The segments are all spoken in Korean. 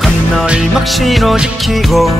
건널목 신호 지키고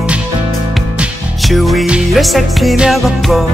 주위를 살피며 걷고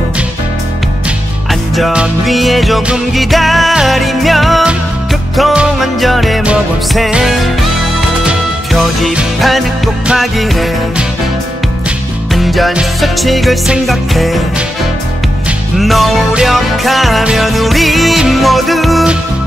안전 위에 조금 기다리면 교통안전의 모범생 표지판을 꼭 확인해 안전수칙을 생각해. 노력하면 우리 모두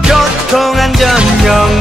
교통안전 영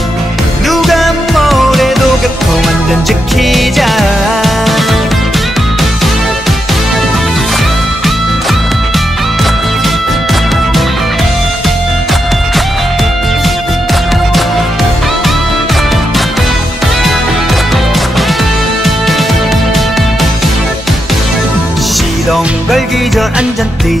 걸기 전 안전띠.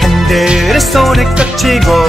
핸들을 손에 꽉 쥐고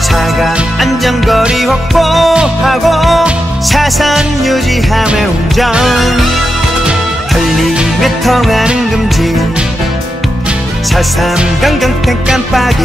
차간 안전거리 확보하고 차선 유지하며 운전. 달리며 통하는 금지. 차삼 강강땡 깜빡이.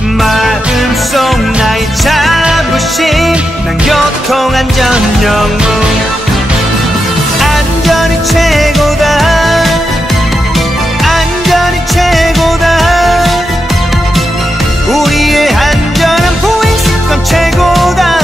마음속 나의 자부심 난 교통안전 영웅 우리의 안전한 보행 습관 최고다.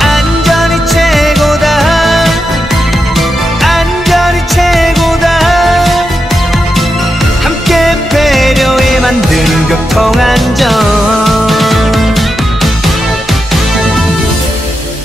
안전이 최고다. 안전이 최고다. 함께 배려해 만드는 교통안전.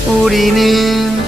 우리는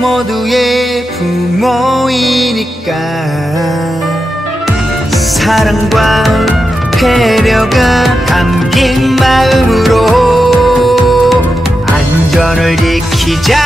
모두의 부모이니까 사랑과 배려가 담긴 마음으로 안전을 지키자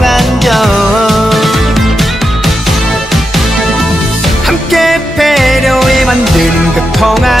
만져 함께 배려해 만드는 그 통한